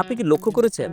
আপনি কি লক্ষ্য করেছেন?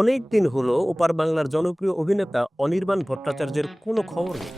অনেক দিন হলো ওপার বাংলার জনপ্রিয় অভিনেতা অনির্বাণ ভট্টাচার্যের কোনো খবর নেই।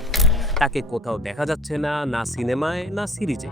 তাকে কোথাও দেখা যাচ্ছে না না সিনেমায়, না সিরিজে।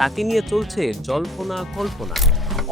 তাকে নিয়ে চলছে জল্পনা কল্পনা।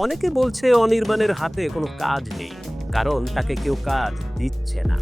অনেকে বলছে অনির্বাণের হাতে কোনো কাজ নেই, কারণ তাকে কেউ কাজ দিচ্ছে না।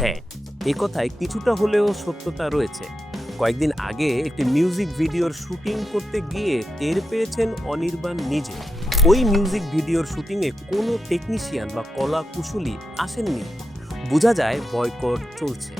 হ্যাঁ এ কথায় কিছুটা হলেও সত্যতা রয়েছে। কয়েকদিন আগে একটি মিউজিক ভিডিওর শুটিং করতে গিয়ে টের পেয়েছেন অনির্বাণ নিজে। ওই মিউজিক ভিডিওর শুটিংয়ে কোনো টেকনিশিয়ান বা কলা কুশলী আসেননি। বোঝা যায় বয়কট চলছে।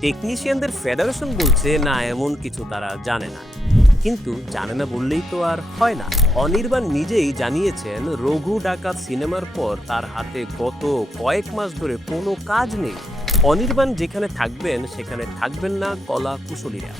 টেকনিশিয়ানদের ফেডারেশন বলছে, না, এমন কিছু তারা জানে না। কিন্তু জানে না বললেই তো আর হয় না। অনির্বাণ নিজেই জানিয়েছেন, রঘু ডাকাত সিনেমার পর তার হাতে গত কয়েক মাস ধরে কোনো কাজ নেই। অনির্বাণ যেখানে থাকবেন, সেখানে থাকবেন না কলা কুশলীরা।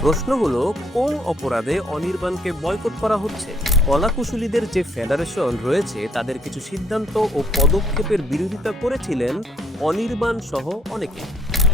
প্রশ্ন হলো, কোন অপরাধে অনির্বাণকে বয়কট করা হচ্ছে? কলা কুশলীদের যে ফেডারেশন রয়েছে, তাদের কিছু সিদ্ধান্ত ও পদক্ষেপের বিরোধিতা করেছিলেন অনির্বাণ সহ অনেকে।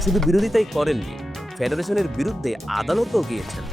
শুধু বিরোধিতাই করেননি, ফেডারেশনের বিরুদ্ধে আদালতও গিয়েছেন।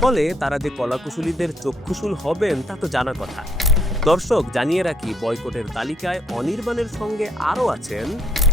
ফলে তারা যে কলাকুশলীদের চক্ষুশূল হবেন, তা তো জানা কথা। দর্শক, জানিয়ে রাখি, বয়কটের তালিকায় অনির্বাণের সঙ্গে আরও আছেন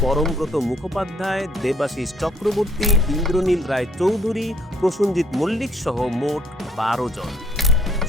পরমব্রত মুখোপাধ্যায়, দেবাশিস চক্রবর্তী, ইন্দ্রনীল রায় চৌধুরী প্রসঞ্জিৎ মল্লিক সহ মোট বারো জন।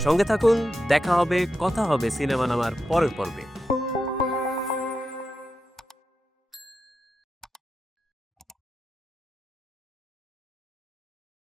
সঙ্গে থাকুন, দেখা হবে, কথা হবে সিনেমা নামার পরের পর্বে।